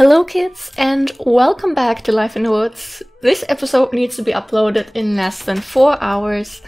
Hello kids and welcome back to Life in the Woods. This episode needs to be uploaded in less than 4 hours.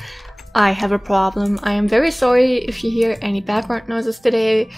I have a problem. I am very sorry if you hear any background noises today.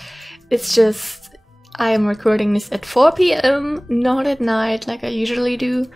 It's just I am recording this at 4 p.m. not at night like I usually do.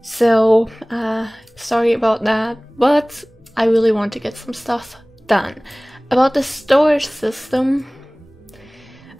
So, uh, sorry about that, but I really want to get some stuff done. About the storage system,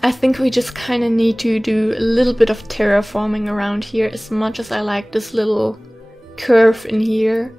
I think we just kind of need to do a little bit of terraforming around here as much as I like this little curve in here.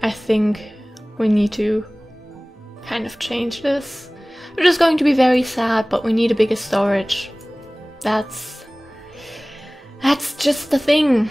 I think we need to kind of change this. We're just going to be very sad, but we need a bigger storage. That's... That's just the thing.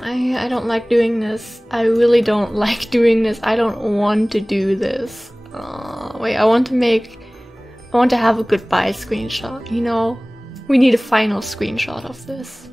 I, I don't like doing this. I really don't like doing this. I don't want to do this. Wait, I want to make I want to have a goodbye screenshot, you know? We need a final screenshot of this.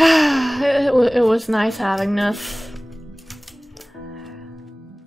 it, it was nice having this.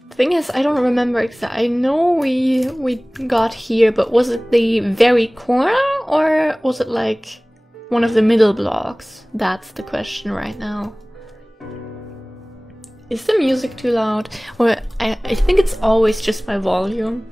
The thing is, I don't remember exactly. I know we we got here, but was it the very corner or was it like one of the middle blocks? That's the question right now. Is the music too loud? Or I, I think it's always just my volume.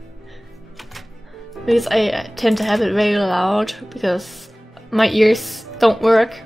Because I, tend to have it very loud because my ears don't work.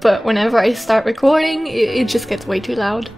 But whenever I start recording, it, it just gets way too loud.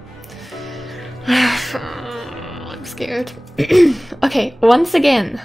I'm scared. okay, once again,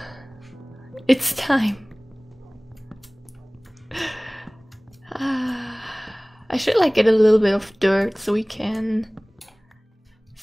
it's time. I should like get a little bit of dirt so we can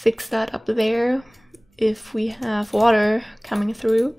fix that up there if we have water coming through.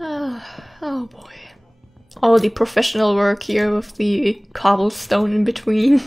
Uh, oh boy. All the professional work here with the cobblestone in between.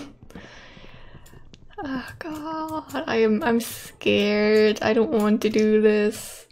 oh god, I am I'm scared. I don't want to do this.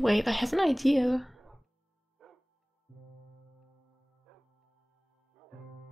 Wait, I have an idea.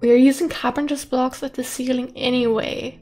We are using carpenter's blocks at the ceiling anyway.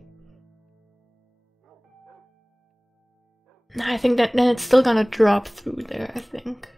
I think that then it's still gonna drop through there, I think.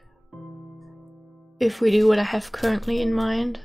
If we do what I have currently in mind.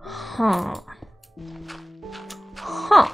Huh. Huh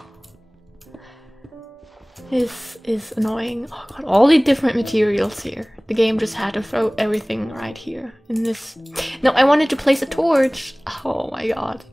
is is annoying. Oh god, all the different materials here. The game just had to throw everything right here in this. No, I wanted to place a torch. Oh my god.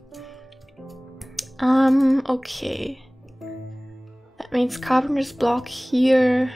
Um, okay. That means carpenter's block here.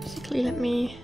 Basically, let me...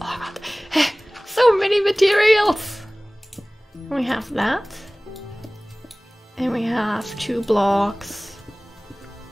Oh god, so many materials! We have that. And we have two blocks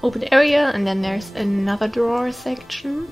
open area and then there's another drawer section.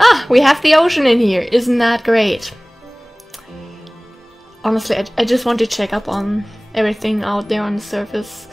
ah, we have the ocean in here. Isn't that great? Honestly, I, I just want to check up on everything out there on the surface.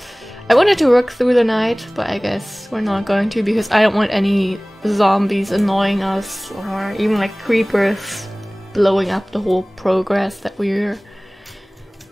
I wanted to work through the night, but I guess we're not going to because I don't want any zombies annoying us or even like creepers blowing up the whole progress that we're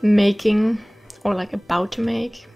making. Or like about to make.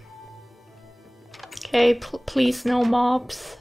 Okay, please no mobs.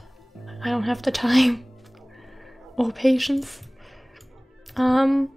I don't have the time. or patience. Um.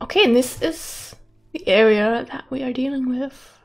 Okay, and this is the area that we are dealing with.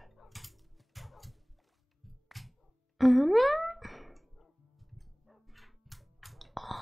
Um,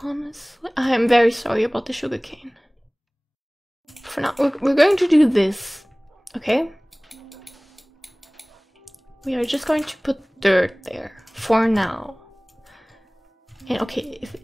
honestly, I am very sorry about the sugarcane. For now, we're, we're going to do this, okay? We are just going to put dirt there for now. And okay, if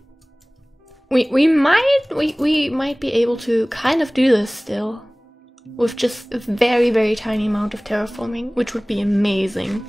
we we might we we might be able to kind of do this still with just a very very tiny amount of terraforming, which would be amazing.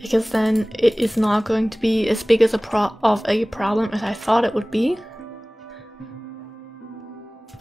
Because then it is not going to be as big as a pro of a problem as I thought it would be.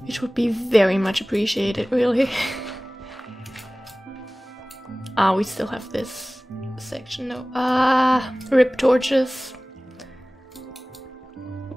Which would be very much appreciated, really. Ah, we still have this section. No. Ah, rip torches.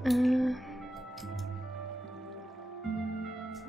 Uh,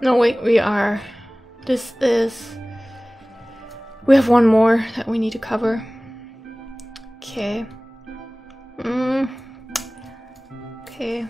No, wait, we are. This is. We have one more that we need to cover. Okay. Mm. Okay.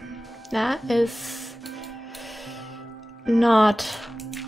That is not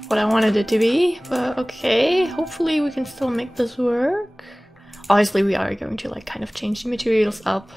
what I wanted it to be, but okay. Hopefully we can still make this work. Obviously we are going to like kind of change the materials up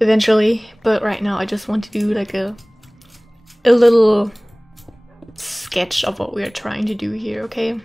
eventually, but right now I just want to do like a a little sketch of what we are trying to do here, okay?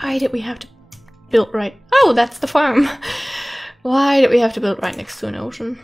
Why did we have to build right- Oh, that's the farm! Why did we have to build right next to an ocean?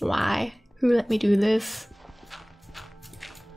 Why? Who let me do this?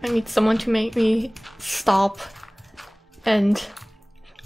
I need someone to make me stop and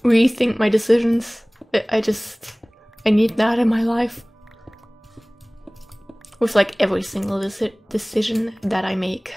rethink my decisions. I just... I need that in my life. With like every single deci decision that I make.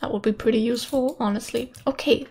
That would be pretty useful, honestly. Okay.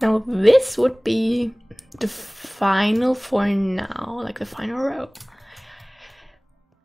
Now this would be the final for now, like the final row.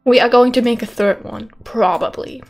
We are going to make a third one, probably.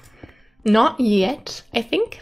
Not yet, I think.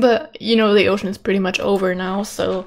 But, you know, the ocean is pretty much over now, so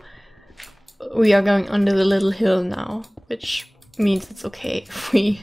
we are going under the little hill now, which means it's okay if we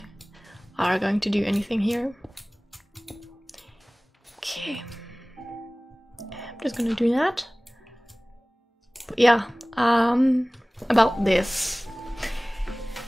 are going to do anything here. Okay. I'm just gonna do that. But yeah, um, about this.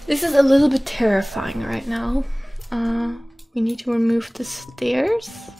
This is a little bit terrifying right now. Uh, we need to remove the stairs.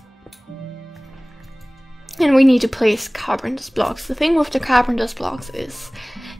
And we need to place carpenter's blocks. The thing with the carpenter's blocks is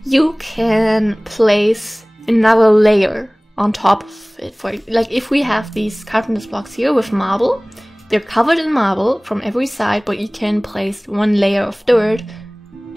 you can place another layer on top of it. For like if we have these carpenter's blocks here with marble, they're covered in marble from every side, but you can place one layer of dirt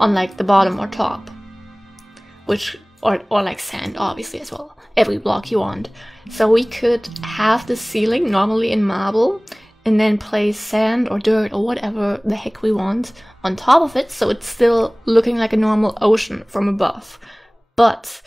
on like the bottom or top, which or or like sand obviously as well. Every block you want. So we could have the ceiling normally in marble and then place sand or dirt or whatever the heck we want on top of it so it's still looking like a normal ocean from above. But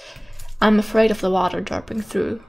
I'm afraid of the water dropping through.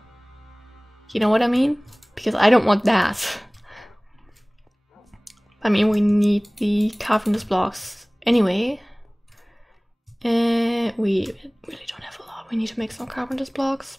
You know what I mean? Because I don't want that. I mean, we need the carpenter's blocks anyway. Uh, we really don't have a lot. We need to make some carpenter's blocks.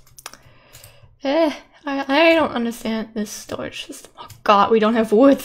Eh, I, I don't understand this storage system. Oh god, we don't have wood.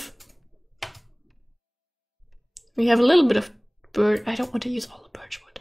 We have a little bit of bird. I don't want to use all the birch wood.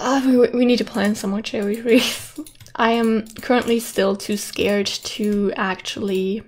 Uh, we, we need to plant some more cherry trees. I am currently still too scared to actually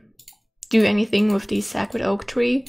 do anything with the sacred oak tree.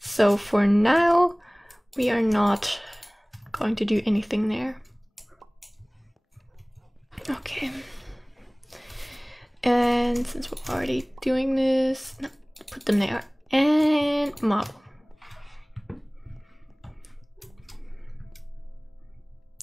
So for now, we are not going to do anything there. Okay. And since we're already doing this, no, put them there. And model.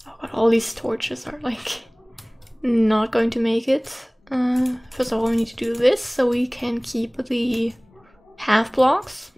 Oh god, all these torches are like not going to make it. Uh, first of all, we need to do this so we can keep the half blocks.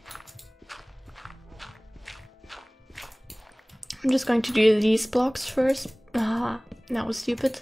I'm just going to do these blocks first. Ah, that was stupid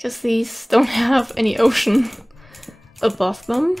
because these don't have any ocean above them.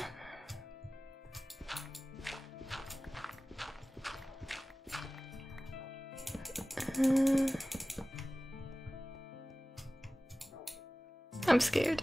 Uh, I'm scared.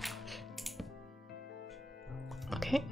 Okay.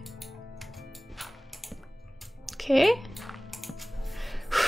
Okay.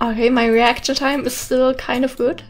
okay, my reaction time is still kind of good.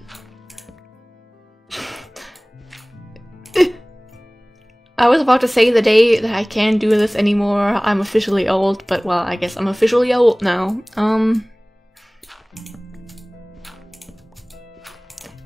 I was about to say the day that I can't do this anymore, I'm officially old, but well, I guess I'm officially old now. Um...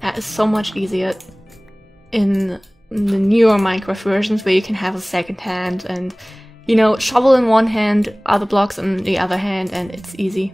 That is so much easier in the newer Minecraft versions where you can have a second hand and, you know, shovel in one hand, other blocks in the other hand, and it's easy.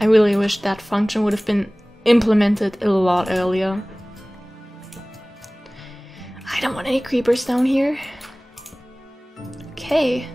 I really wish that function would have been implemented a lot earlier. I don't want any creepers down here. Okay.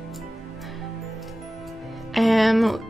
Um,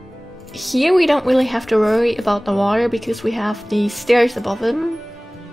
here we don't really have to worry about the water because we have the stairs above them.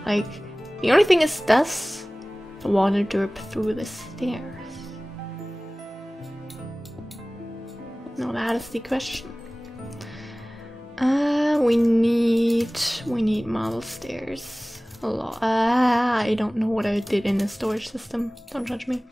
Like, the only thing is does the water drip through the stairs? No, that is the question. Uh, we need we need marble stairs a lot. Ah, I don't know what I did in the storage system. Don't judge me.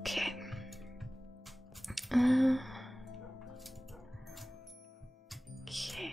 Okay. Uh, okay.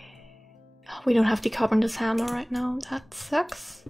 Oh, we don't have the carpenter's hammer right now. That sucks.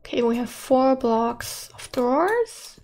Okay, we have four blocks of drawers,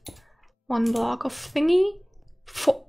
one block of thingy, four.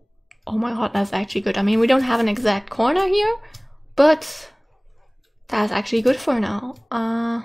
Oh my god, that's actually good. I mean, we don't have an exact corner here, but that's actually good for now. Uh,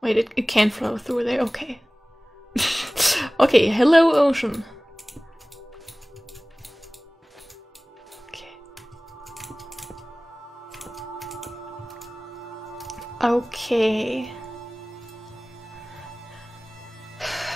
wait, it, it can't flow through there. Okay. okay, hello, ocean. Okay. Okay.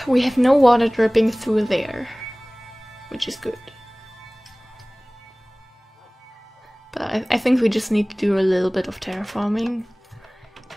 We have no water dripping through there, which is good. But I, I think we just need to do a little bit of terraforming.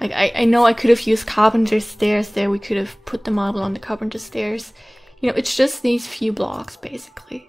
Like, I, I know I could have used carpenter stairs there, we could have put the marble on the carpenter stairs. You know, it's just these few blocks, basically.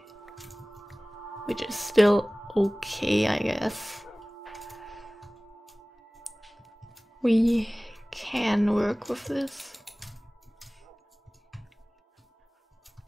Which is still okay, I guess. We can work with this.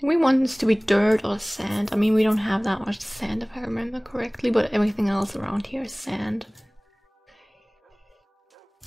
We want this to be dirt or sand? I mean, we don't have that much sand if I remember correctly, but everything else around here is sand.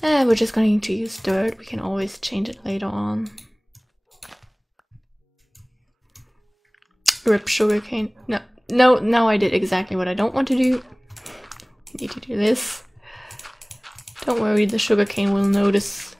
Eh, we're just going to use dirt. We can always change it later on. Rip sugarcane. No, no, now I did exactly what I don't want to do. Need to do this. Don't worry, the sugarcane will notice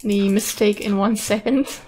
the mistake in one second.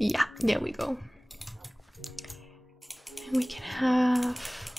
Yeah, there we go. And we can have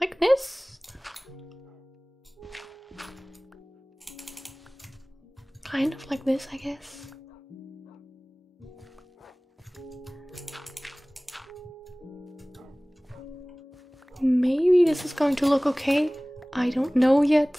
like this. Kind of like this, I guess. Maybe this is going to look okay. I don't know yet.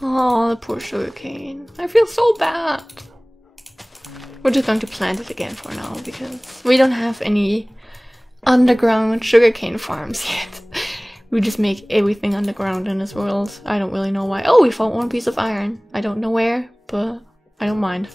Oh, the poor sugarcane. I feel so bad. We're just going to plant it again for now because we don't have any underground sugarcane farms yet. we just make everything underground in this world. I don't really know why. Oh, we found one piece of iron. I don't know where, but I don't mind.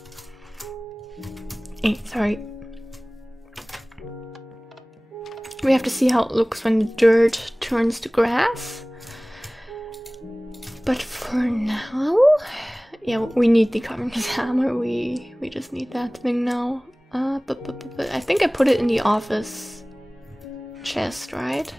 Eh, sorry. We have to see how it looks when the dirt turns to grass. But for now, yeah, we need the carpenter's hammer. We we just need that thing now. Uh, but, but, but, but I think I put it in the office chest, right?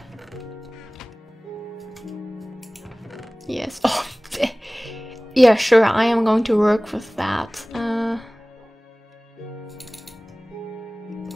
Yes. Oh, yeah, sure. I am going to work with that. Uh,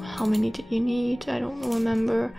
how many did you need? I don't remember.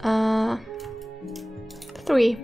Uh, three.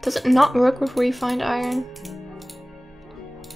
Does it not work with refined iron?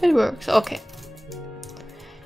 It works, okay.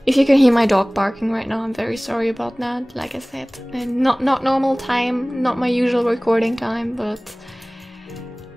If you can hear my dog barking right now, I'm very sorry about that. Like I said, uh, not not normal time, not my usual recording time, but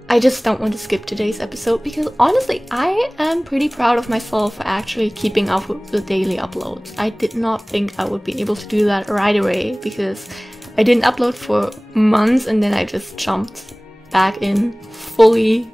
I just don't want to skip today's episode because honestly, I am pretty proud of myself for actually keeping up with the daily uploads. I did not think I would be able to do that right away because I didn't upload for months and then I just jumped back in fully,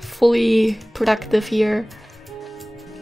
fully productive here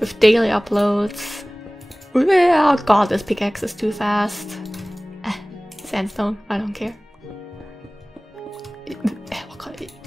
with daily uploads. Oh god, this pickaxe is too fast. Eh, sandstone, I don't care.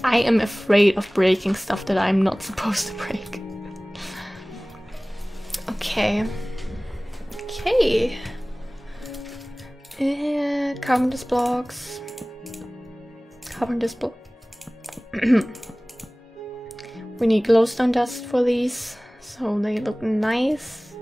I am afraid of breaking stuff that I'm not supposed to break. okay. Okay. Uh, carbon disc blocks. Carpenter's block. we need glowstone dust for these so they look nice.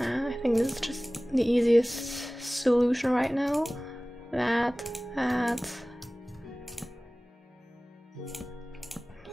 Uh, I think this is just the easiest solution right now. That, that.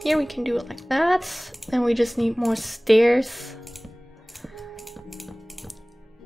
Here we can do it like that. Then we just need more stairs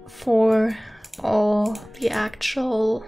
for all the actual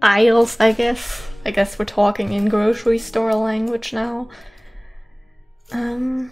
aisles, I guess. I guess we're talking in grocery store language now. Um,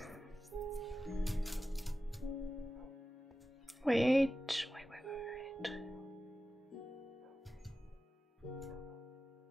wait, wait, wait, wait.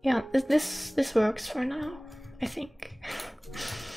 Yeah, this this works for now, I think.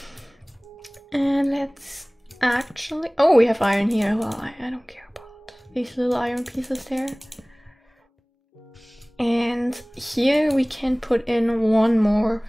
and let's actually. Oh, we have iron here. Well, I, I don't care about these little iron pieces there. And here we can put in one more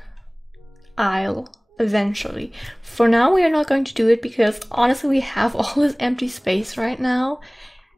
aisle eventually. For now we are not going to do it because honestly we have all this empty space right now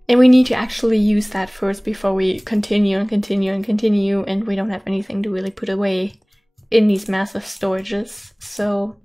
and we need to actually use that first before we continue and continue and continue and we don't have anything to really put away in these massive storages. So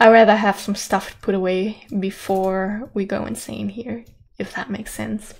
I rather have some stuff put away before we go insane here, if that makes sense.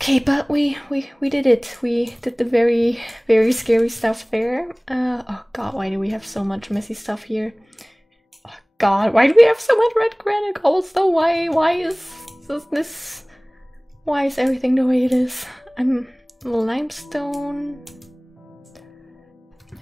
Okay, but we we we did it. We did the very very scary stuff there. Uh, oh god, why do we have so much messy stuff here? Oh god, why do we have so much red granite cobblestone? Why why is this, this why is everything the way it is? I'm limestone,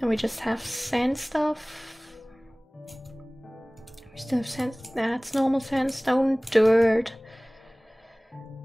and we just have sand stuff. We still have sand. That's normal sandstone, dirt.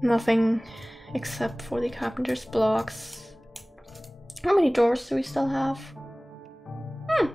Nothing except for the carpenter's blocks. How many doors do we still have? Hmm,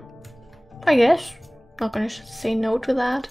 I guess. Not gonna say no to that.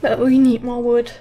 But we need more wood.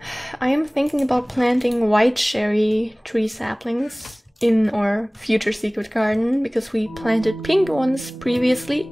I am thinking about planting white cherry tree saplings in our future secret garden because we planted pink ones previously.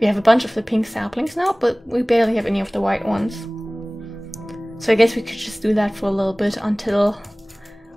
We have a bunch of the pink saplings now, but we barely have any of the white ones. So I guess we could just do that for a little bit until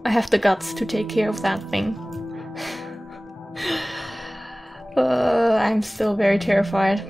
I have the guts to take care of that thing. uh, I'm still very terrified.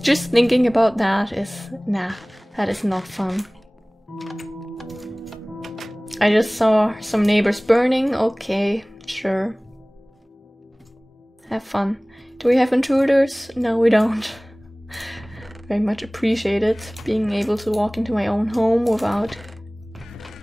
Just thinking about that is... nah, that is not fun. I just saw some neighbors burning. Okay, sure. Have fun. Do we have intruders? No, we don't. very much appreciate it, being able to walk into my own home without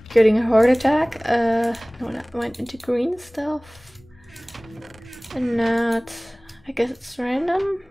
getting a heart attack. Uh, no, that went into green stuff. And that, I guess it's random.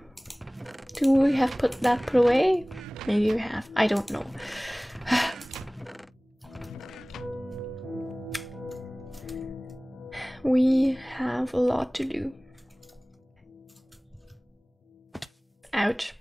Do we have put that put away? Maybe we have, I don't know. we have a lot to do. Ouch.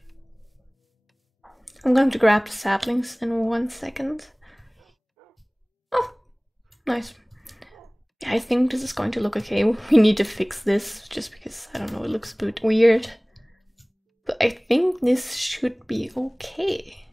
I'm going to grab the saplings in one second. Oh, nice. I think this is going to look okay. We need to fix this just because, I don't know, it looks a bit weird. But I think this should be okay.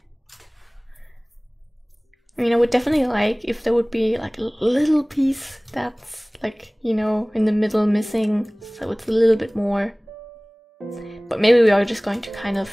I mean, I would definitely like if there would be like a little piece that's like, you know, in the middle missing, so it's a little bit more. But maybe we are just going to kind of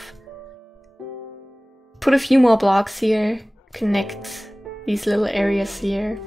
put a few more blocks here, connect these little areas here,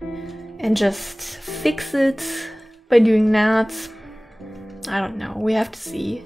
and just fix it by doing that. I don't know, we have to see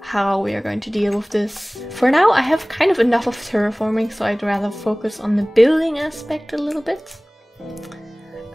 how we are going to deal with this. For now, I have kind of enough of terraforming, so I'd rather focus on the building aspect a little bit.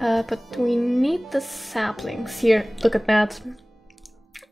Uh, but we need the saplings. Here, look at that.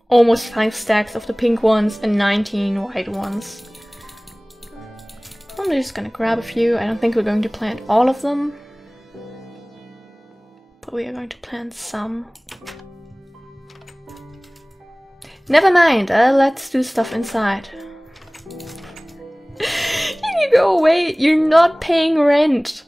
Almost 5 stacks of the pink ones and 19 white ones. I'm just gonna grab a few. I don't think we're going to plant all of them. But we are going to plant some. Never mind, uh, let's do stuff inside. Can you go away? You're not paying rent.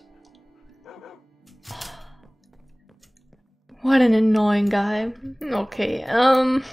What an annoying guy. Okay, um...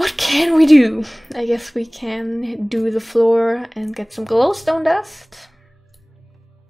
What can we do? I guess we can do the floor and get some glowstone dust.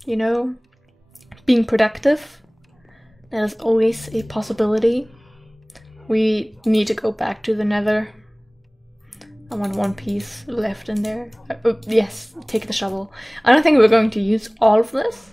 You know, being productive. That is always a possibility. We need to go back to the nether. I want one piece left in there. Uh, yes, take the shovel. I don't think we're going to use all of this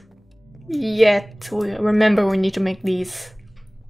yet. We, remember, we need to make these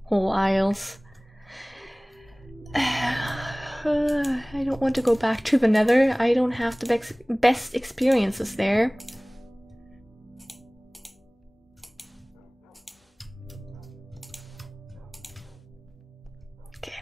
whole aisles. I don't want to go back to the nether. I don't have the best, best experiences there. Okay.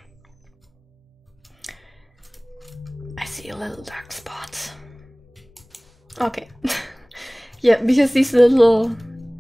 I see a little dark spot. Okay. yeah, because these little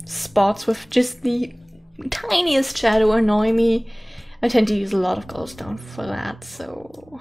spots with just the tiniest shadow annoy me I tend to use a lot of glowstone for that, so...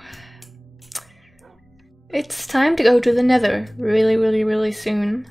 It's time to go to the nether really, really, really soon.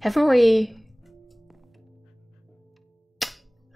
Haven't we...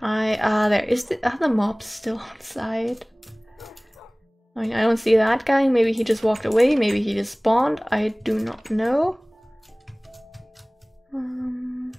I, uh, there is the other mob still outside. I mean, I don't see that guy. Maybe he just walked away. Maybe he just spawned. I do not know. Um...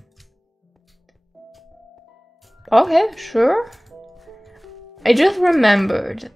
Okay, sure. I just remembered.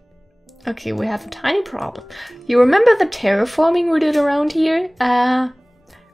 Okay, we have a tiny problem. You remember the terraforming we did around here? Uh,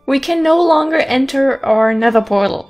we can no longer enter our nether portal.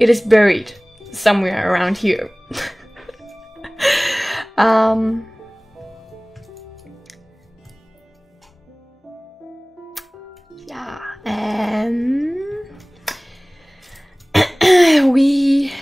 It is buried somewhere around here. um... Yeah, and... we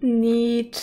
need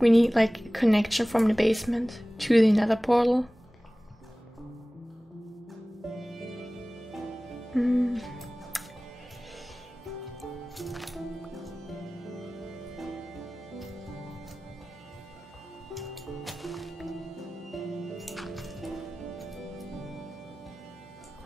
we need like a connection from the basement to the nether portal. Mm.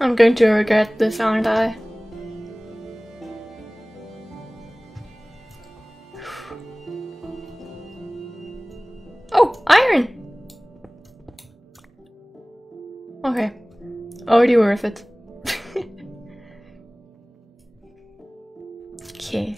I'm going to regret this, aren't I? Oh, iron! Okay. Already worth it. okay.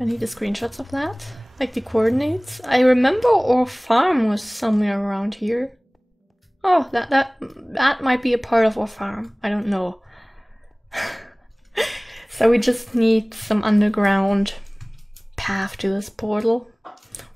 I need the screenshots of that. Like the coordinates. I remember our farm was somewhere around here. Oh, that that that might be a part of our farm. I don't know. so we just need some underground path to this portal.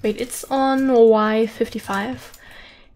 Wait, it's on Y55.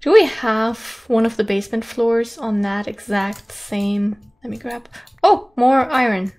Do we have one of the basement floors on that exact same? Let me grab. Oh, more iron.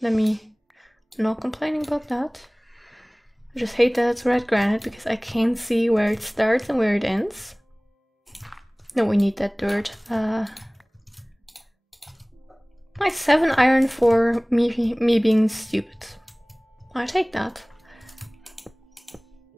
Let me. not complaining about that. I just hate that it's red granite because I can't see where it starts and where it ends. No, we need that dirt. Uh, seven iron for me, me being stupid. I take that.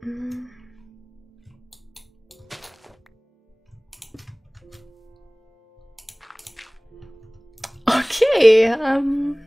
Mm. Okay, um...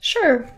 Sure.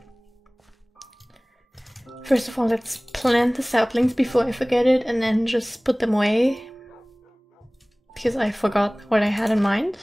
First of all, let's plant the saplings before I forget it and then just put them away because I forgot what I had in mind.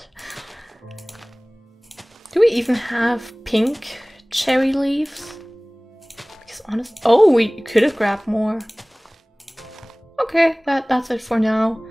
Do we even have pink cherry leaves? Honest, oh, we could have grabbed more. Okay, that that's it for now.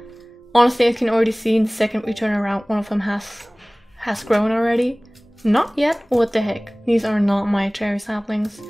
Honestly, I can already see in the second we turn around, one of them has has grown already. Not yet. What the heck? These are not my cherry saplings.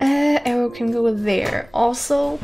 Uh, arrow can go there. Also,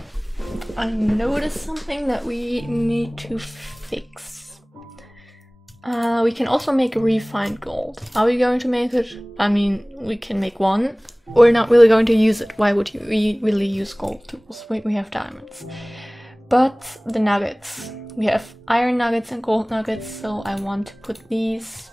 I noticed something that we need to fix. Uh, we can also make refined gold. Are we going to make it? I mean, we can make one. We're not really going to use it. Why would we really use gold tools? We, we have diamonds. But the nuggets. We have iron nuggets and gold nuggets, so I want to put these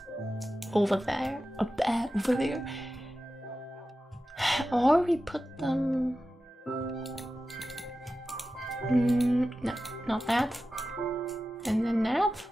over there. Up there, over there. Or we put them Mm, no, not that. And then that.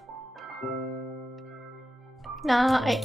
Nah, I,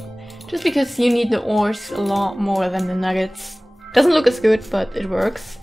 just because you need the ores a lot more than the nuggets. Doesn't look as good, but it works.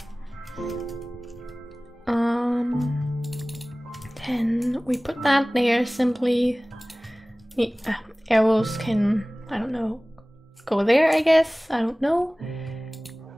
Um, then we put that there simply. The uh, arrows can, I don't know, go there, I guess. I don't know.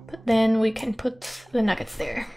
But then we can put the nuggets there.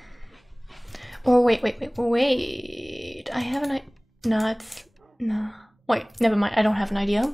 Or wait, wait, wait, wait. I have an idea. No, it's no. Wait, never mind. I don't have an idea.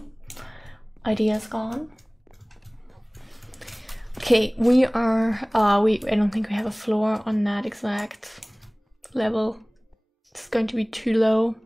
Idea's gone. Okay, we are. Uh, we. I don't think we have a floor on that exact level. It's going to be too low.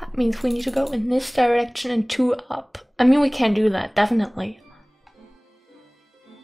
That means we need to go in this direction and two up. I mean, we can do that, definitely.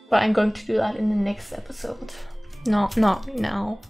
But I'm going to do that in the next episode. Not not now.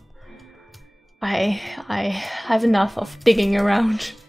I I have enough of digging around.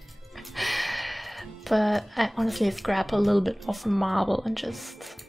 but I honestly grab a little bit of marble and just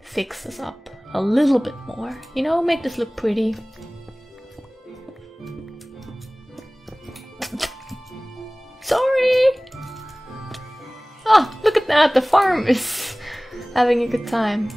fix this up a little bit more. You know, make this look pretty. Sorry! Oh, look at that, the farm is having a good time.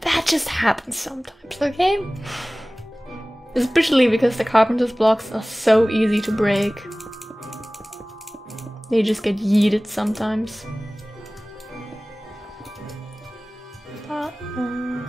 that just happens sometimes, okay? Especially because the carpenter's blocks are so easy to break. They just get yeeted sometimes. But, uh...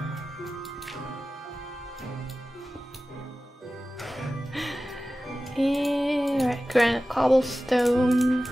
right, granite cobblestone.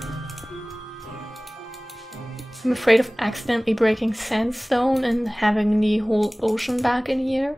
I'm afraid of accidentally breaking sandstone and having the whole ocean back in here.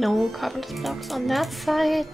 No carpenter's blocks on that side.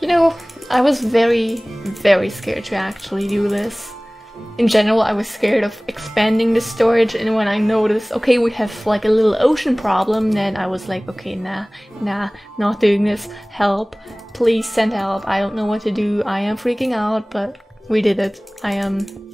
You know, I was very, very scared to actually do this. In general, I was scared of expanding the storage and when I noticed, okay, we have like a little ocean problem, then I was like, okay, nah, nah, not doing this. Help. Please send help. I don't know what to do. I am freaking out, but we did it. I am...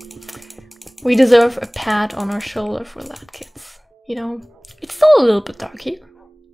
We deserve a pat on our shoulder for that, kids. You know? It's still a little bit dark here.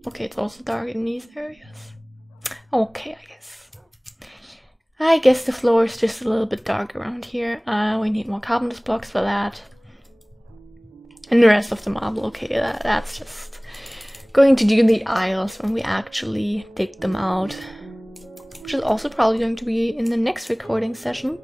Okay, it's also dark in these areas. Okay, I guess. I guess the floor is just a little bit dark around here. Uh, we need more carpenter's blocks for that. And the rest of the marble, okay, that, that's just going to do the aisles when we actually dig them out. Which is also probably going to be in the next recording session.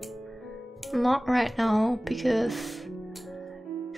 Not right now, because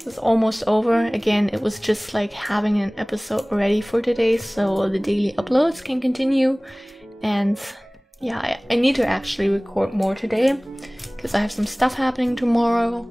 it's almost over. Again, it was just like having an episode ready for today, so the daily uploads can continue. And yeah, I, I need to actually record more today because I have some stuff happening tomorrow.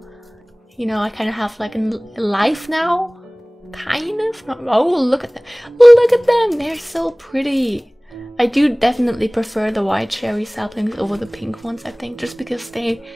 You know, I kind of have like a life now. Kind of. Oh, look at them. Look at them. They're so pretty. I do definitely prefer the white cherry saplings over the pink ones, I think, just because they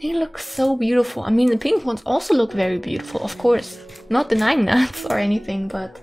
they look so beautiful. I mean, the pink ones also look very beautiful, of course. Not denying that or anything, but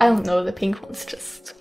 I don't know, the pink ones just...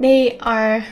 They are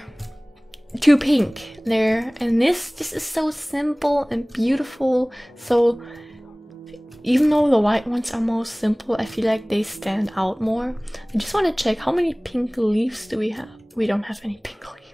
too pink. There and this this is so simple and beautiful. So even though the white ones are most simple I feel like they stand out more. I just want to check how many pink leaves do we have? We don't have any pink leaves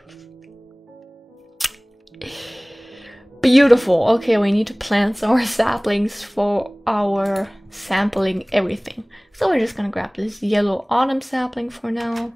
beautiful okay we need to plant some more saplings for our sampling everything so we're just gonna grab this yellow autumn sapling for now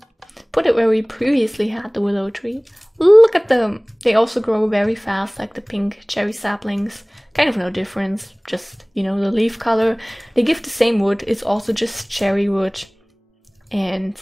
Put it where we previously had the willow tree. Look at them! They also grow very fast like the pink cherry saplings. Kind of no difference, just, you know, the leaf color. They give the same wood, it's also just cherry wood. And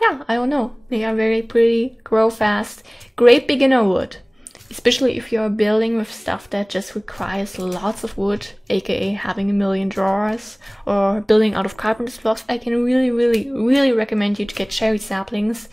yeah, I don't know. They are very pretty, grow fast. Great beginner wood especially if you're building with stuff that just requires lots of wood, aka having a million drawers, or building out of carpenter's blocks, I can really, really, really recommend you to get cherry saplings,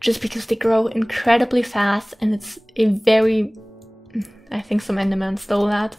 just because they grow incredibly fast and it's a very, I think some Enderman stole that,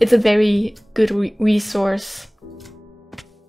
it's a very good re resource,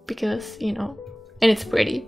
because, you know, and it's pretty.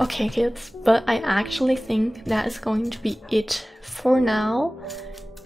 Okay kids, but I actually think that is going to be it for now.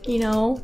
You know,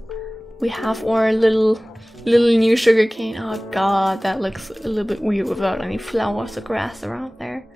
we have our little little new sugarcane. Oh god, that looks a little bit weird without any flowers or grass around there.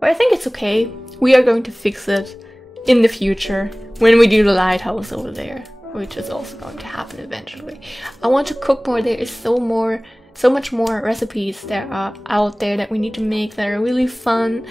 But I think it's okay. We are going to fix it in the future when we do the lighthouse over there, which is also going to happen eventually. I want to cook more. There is so more so much more recipes that are out there that we need to make that are really fun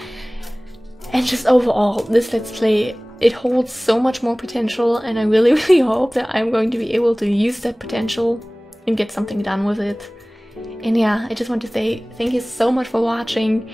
and just overall, this Let's Play, it holds so much more potential and I really, really hope that I'm going to be able to use that potential and get something done with it. And yeah, I just want to say thank you so much for watching,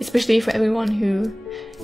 especially for everyone who,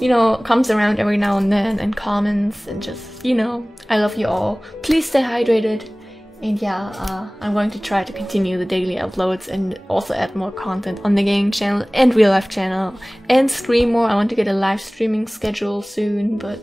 you know, comes around every now and then and comments and just, you know, I love you all. Please stay hydrated, And yeah, uh, I'm going to try to continue the daily uploads and also add more content on the gaming channel and real life channel and stream more. I want to get a live streaming schedule soon, but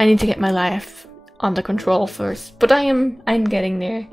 I need to get my life under control first. But I am I'm getting there.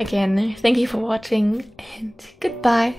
Again, thank you for watching and goodbye.